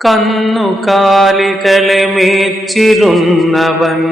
കന്നുകാലികളെ മേച്ചിരുന്നവൻ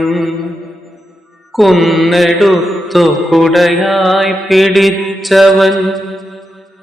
കുന്നെടുത്തു കുടയായി പിടിച്ചവൻ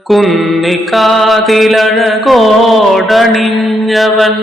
കുന്നിക്കാതിലഴകോടണിഞ്ഞവൻ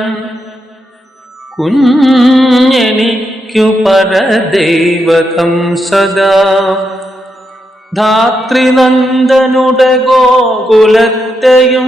കുഞ്ഞെനിക്കു പരദൈവതം സദാ. ധാത്രിനന്ദനുടെ ഗോകുലത്തെയും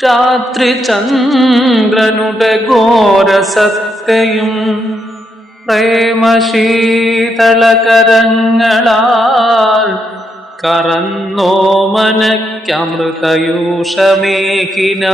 രാത്രി ചന്ദ്രനുടെ ഘോരസത്തെയും പ്രേമശീതളകരങ്ങളാൽ കറന്നോ മനക്കമൃതയൂഷമേകിന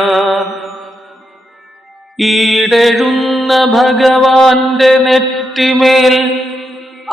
ഈടെഴുന്ന ഭഗവാന്റെ നെറ്റിമേൽ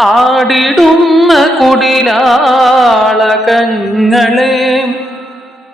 ആടിടുന്ന കുടിലാളകങ്ങളെ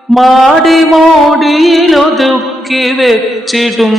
മാടി മോടിയിലൊതുക്കി വെച്ചിടും.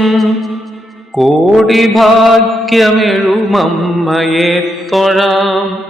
കോടി ഭാഗ്യമെഴുമമ്മയെ തൊഴാം.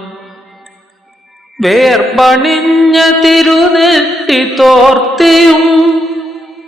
വേർപണിഞ്ഞ തിരുനെട്ടി തോർത്തിയും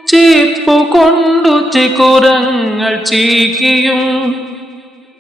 ചീപ്പു കൊണ്ടു ചിക്കുരങ്ങൾ ചീക്കിയും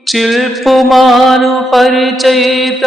ചിൽപ്പുമാനു പരിചയിത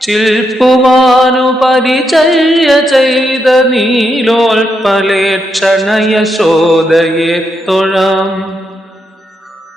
ചിൽപ്പുമാനു പരിചര്യ ചെയ്ത നീലോൽപലേക്ഷണയശോദയെ തൊഴാം.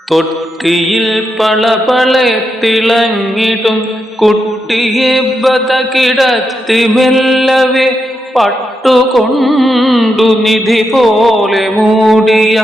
തൊട്ടിയിൽ പളപളെ തിളങ്ങിടും കുട്ടിയെ ബത കിടത്തി മെല്ലവെ പട്ടുകൊണ്ടു നിധി പോലെ മൂടിയ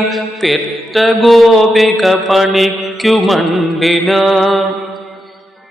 പെറ്റ ഗോപിക പണിക്കുമണ്ടിന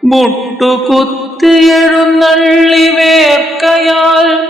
മുട്ടുകുത്തിയെഴുന്നള്ളി വേർക്കയാൽ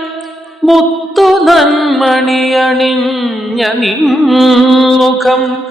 മുത്തു നന്മണിയണിഞ്ഞ നിൻമുഖം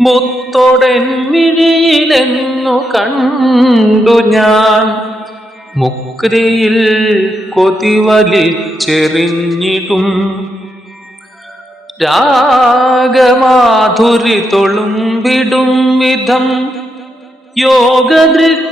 മുത്തോടെൻമിഴിയിലെന്നു കണ്ടു ഞാൻ. മുക്രിയിൽ കൊതിവലിച്ചെറിഞ്ഞിടും. രാഗമാധുരി തൊളുമ്പിടും വിധം യോഗദൃക്കിനു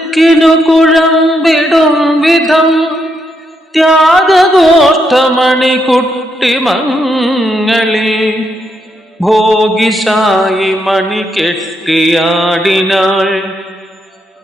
കുഴമ്പിടും വിധം. ത്യാഗഗോഷ്ഠമണി കുട്ടിമങ്ങളിൽ ഭോഗിസായി മണി കെട്ടിയാടിനാൾ.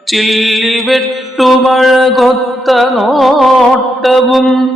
ചില്ലി വെട്ടുമഴകൊത്ത നോട്ടവും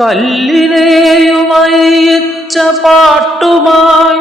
കല്ലിനെയുമയച്ച പാട്ടുമായി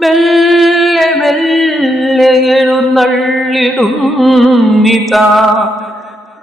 മെല്ലെ എഴുന്നള്ളിടും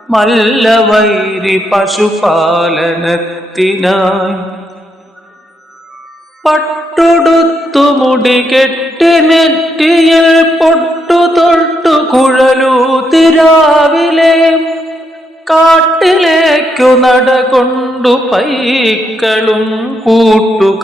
മല്ലവൈരി പശുപാലനത്തിനായി. പട്ടുടുത്തു മുടി കെട്ടി നെറ്റിയിൽ പൊട്ടു തൊട്ടു കുഴലൂത്തിരാവിലെ കാട്ടിലേക്കു നടകൊണ്ടു പൈക്കളും കൂട്ടുകാരുമൊരുമിച്ചു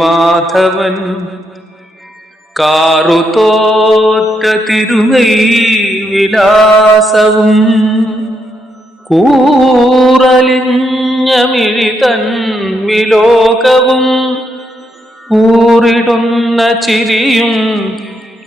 മാധവൻ. കാറു തിരുമൈ വിലാസവും കൂറലിഞ്ഞ മിഴി വിലോകവും കൂറിടുന്ന ചിരിയും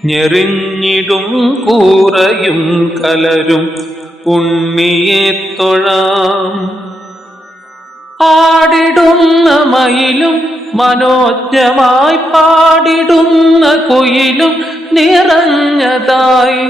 ഞെറിഞ്ഞിടും കൂറയും കലരും ഉണ്ണിയെ തൊഴാം. ആടിടുന്ന മയിലും മനോജ്ഞമായി പാടിടുന്ന കുയിലും നിറഞ്ഞതായി.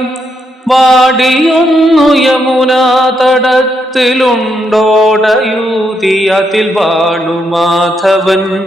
വാടിയൊന്നു യമുനാ തടത്തിലുണ്ടോടയൂതി അതിൽ വാണു മാധവൻ.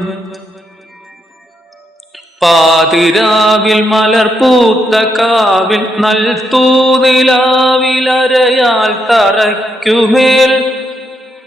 പാതിരാവിൽ മലർപൂത്ത കാവിൽ നൽത്തൂനിലാവിലരയാൽ തറയ്ക്കുമേൽ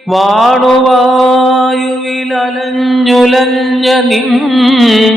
വാണുവായുവിലലഞ്ഞുലഞ്ഞ നിൻ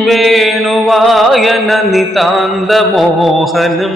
വേണുവായന നിതാന്ത മോഹനം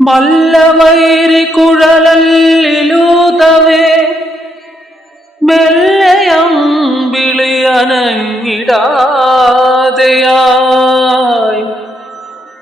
മല്ലവൈരി കുഴലല്ലിലൂതവേ മെല്ലയമ്പിളിയനങ്ങിടാതെയായി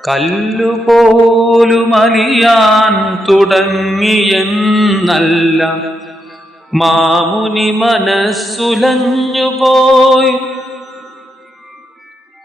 കല്ലുപോലും അലിയാൻ തുടങ്ങിയെന്നല്ല. മാമുനി മനസ്സുലഞ്ഞുപോയി.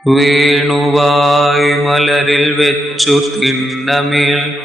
വേണുവായി മലരിൽ വെച്ചു തിണ്ണമേൽ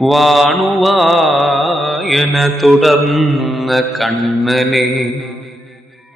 വാണുവായന തുടർന്ന കണ്ണനെ.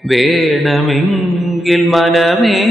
വേണമെങ്കിൽ മനമേ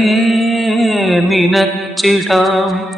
നിനച്ചിടാം.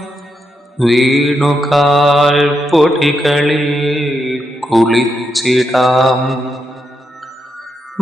വീണുകാൽ പൊടികളിൽ കുളിച്ചിടാം.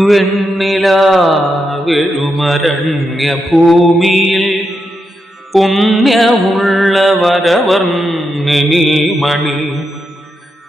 വെണ്ണില വെഴുമരണ്യ ഭൂമിയിൽ പുണ്യമുള്ള വരവർണിനി മണി.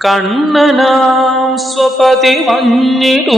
കണ്ണനാം സ്വപതി മഞ്ഞിടുന്നതും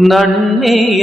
നന്ദിയങ്ങനെയിരുന്നു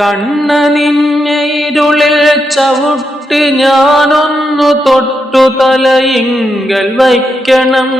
രാത്രിയിൽ കണ്ണനിഞ്ഞയിരുളിൽ ചവിട്ടി ഞാനൊന്നു തൊട്ടു തലയിങ്കൽ വയ്ക്കണം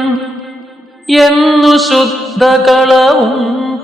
എന്നു ശുദ്ധകളവും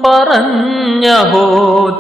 പറഞ്ഞഹോ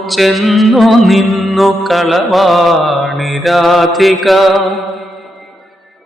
ചെന്നു നിന്നു കളവാണി രാധിക.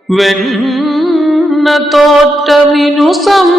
വെണ്ണ തോറ്റമിനുസം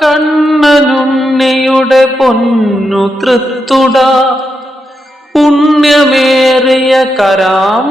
കലർന്നൊരക്കണ്ണനുണ്ണിയുടെ പൊന്നു തൃത്തുട പുണ്യമേറിയ കരാംബുജങ്ങളാൽ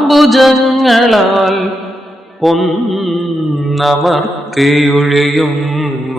ഒന്നമർത്തിയൊഴിയും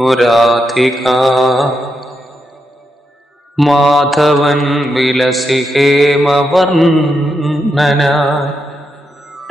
ഒരാധിക. മാധവൻ വിലസിഹേമവർണന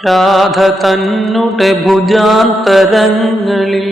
രാധ തന്നുടെ ഭുജാന്തരങ്ങളിൽ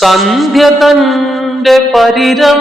സന്ധ്യ തന്റെ പരിരംഭണത്തിൽ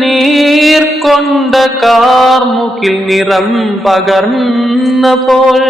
നീർക്കൊണ്ട കാർമുകിൽ നിറം പകർന്ന പോൽ.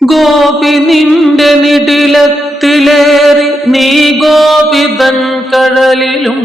ഗോപി നിന്റെ നിടിലത്തിലേറി നീ ഗോപിതൻ കടലിലും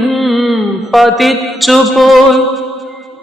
പതിച്ചുപോയി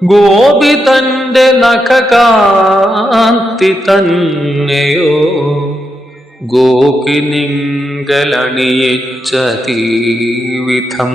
ഗോപി തന്റെ നഖകാന്തി തന്നെയോ ഗോപി നിങ്കലണിയിച്ച തീവിധം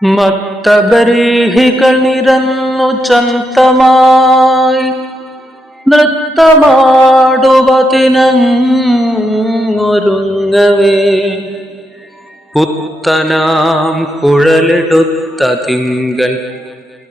മത്തബരീഹികൾ നിരന്നു ചന്തമായി നൃത്തമാടുവതിനൊരുങ്ങവേ പുത്തനാം കുഴലെടുത്ത തിങ്കൽ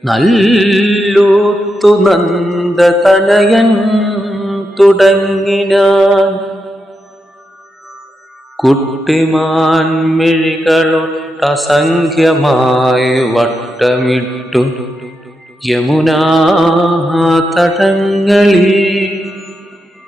നല്ലൂത്തു നന്ദ തനയൻ തുടങ്ങിനാൻ. കുട്ടിമാൻ മിഴികളൊട്ടസംഖ്യമായി വട്ടമിട്ടു. യമുനാ തടങ്ങളിൽ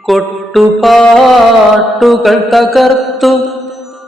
കൊട്ടുപാട്ടുകൾ തകർത്തു.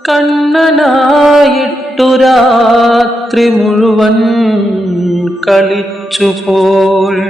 കണ്ണനായിട്ടു രാത്രി മുഴുവൻ കളിച്ചുപോൽ.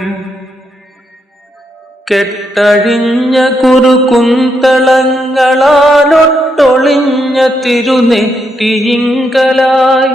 കെട്ടഴിഞ്ഞ കുറുകുന്തളങ്ങളാലൊട്ടൊളിഞ്ഞ തിരുനെറ്റിയിങ്കലായി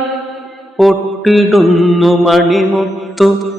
പൊട്ടിടുന്നു മണിമുത്തു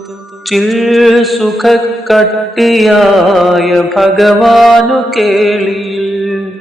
ചിൽ സുഖക്കട്ടിയായ ഭഗവാനു കേളിയിൽ.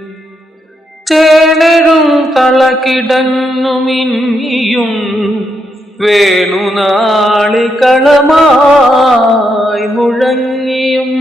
ചേണരും തളകിടന്നു മിന്നിയും വേണുനാളികളമായി മുഴങ്ങിയും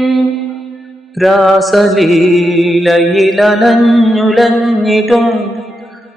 രാസലീലയിലഞ്ഞുലഞ്ഞിടും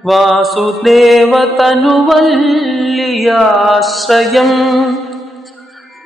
വാസുദേവ തനുവല്ലിയാശ്രയം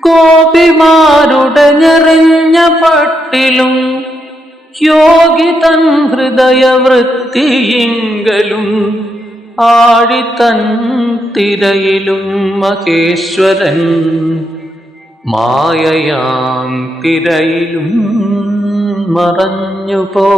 ഗോപിമാരുടെ ഞെറിഞ്ഞ പട്ടിലും യോഗി തൻ ഹൃദയവൃത്തിയിങ്കലും ആഴിത്തൻ തിരയിലും മഹേശ്വരൻ മായയാം തിരയിലും മറഞ്ഞുപോ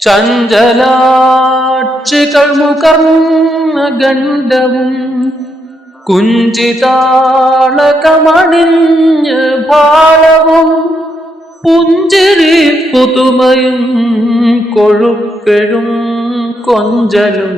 ചഞ്ചലാക്ഷികൾ മുകർന്ന ഗണ്ഡവും കുഞ്ചിതാളകമണിഞ്ഞ് ഭാരവും പുഞ്ചിരി പുതുമയും കൊഴുപ്പെഴും കൊഞ്ചലും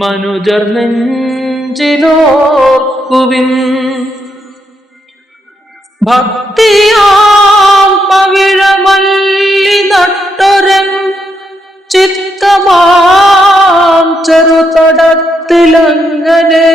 മനുജർ നെഞ്ചിലോർക്കുവിൻ. ഭക്തിയാം പവിഴമല്ലി നട്ടൊരൻ ചിത്തമാം ചെറുതടത്തിലങ്ങനെ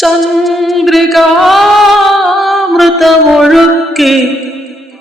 ചന്ദ്രികാമൃതമൊഴുക്കി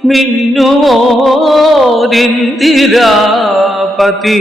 മിന്നുവോരിന്ദിരാപതി.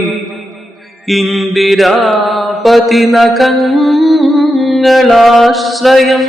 ഇന്ദിരാപതി നഖങ്ങളാശ്രയം പാദങ്ങളാശ്രയം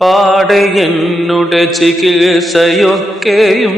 പാടെ എന്നുടെ ചികിത്സയൊക്കെയും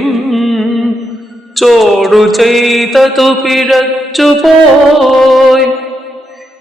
ചോടു ചെയ്തതു പിഴച്ചു പോയി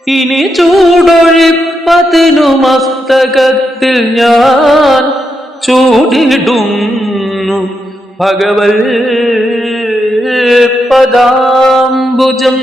ഇനി ചൂടൊഴിപ്പതിനു മസ്തകത്തിൽ ഞാൻ ചൂടിടുന്നു. ഭഗവൽ പദാംബുജം.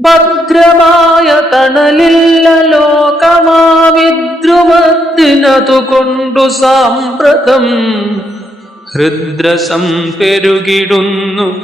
ഭദ്രമായ തണലില്ല ലോകമാവിദ്രുമത്തിനതു കൊണ്ടു സാമ്പ്രതം. ഹൃദ്രസം പെരുകിടുന്നു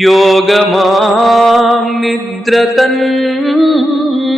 യോഗമാം നിദ്ര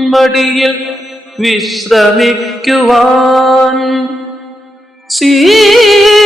മടിയിൽ വിശ്രമിക്കുവാൻ. സീമയറ്റ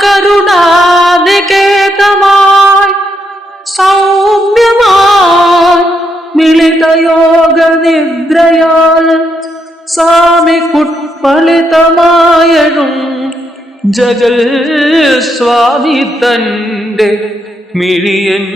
കരുണാനികേതമായി സൗമ്യമായി മിളിതയോഗ നിദ്രയാൽ സ്വാമി കുട്ഫലിതമായഴും ജഗൽ സ്വാമി തന്റെ മിഴിയന്നിൽ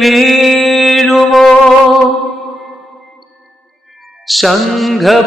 വീഴുമോ?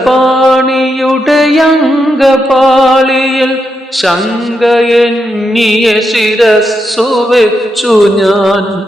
ശംഖപാണിയുടെ അംഗപാളിയിൽ ശങ്കയെന്നിയ ശിരസ്സു വെച്ചു ഞാൻ.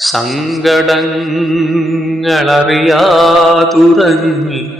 സങ്കടങ്ങളറിയാതുറങ്ങി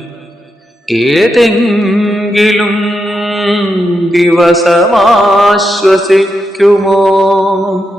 ഏതെങ്കിലും ദിവസമാശ്വസിക്കുമോ?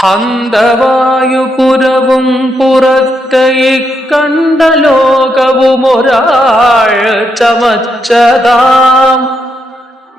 ഹന്തവായുപുരവും പുറത്തൈ കണ്ട ലോകവും ഒരാൾ ചമച്ചതാം.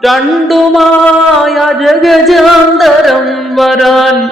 രണ്ടുമായ ജഗജാന്തരം വരാൻ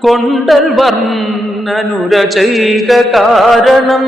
കൊണ്ടൽ വർണനുര ചെയ്ക കാരണം.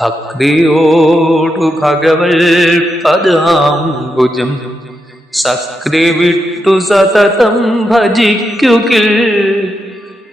ഭക്തിയോടു ഭഗവൽ പദാംബുജം സക്രി വിട്ടു സതതം ഭജിക്കുകിൽ.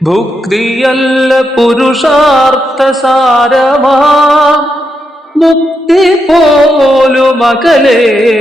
ഭുക്തിയല്ല പുരുഷാർത്ഥ സാരമാം മുക്തി പോലും അകലേക്കെറിഞ്ഞിടാം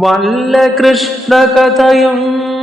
വല്ല കൃഷ്ണകഥയും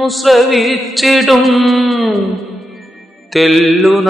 ശ്രവിച്ചിടും. തെല്ലുനാമജപമായി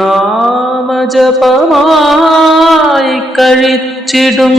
കഴിച്ചിടും.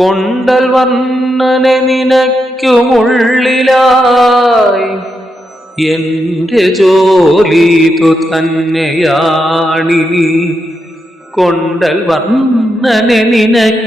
കൊണ്ടൽ വർണനെ നിനക്കുമുള്ളിലായി എന്റെ ജോലിതു തന്നെയാണിനി കൊണ്ടൽ വർണനെ നിനക്കുമുള്ളിലായി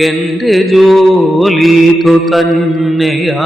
എന്റെ ജോലിതു തന്നെയാണിനി